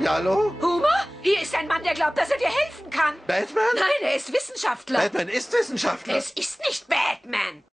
Ja, hallo? Humor? Hier ist ein Mann, der glaubt, dass er dir helfen kann. Batman? Nein, er ist Wissenschaftler. Batman ist Wissenschaftler. Es ist nicht Batman.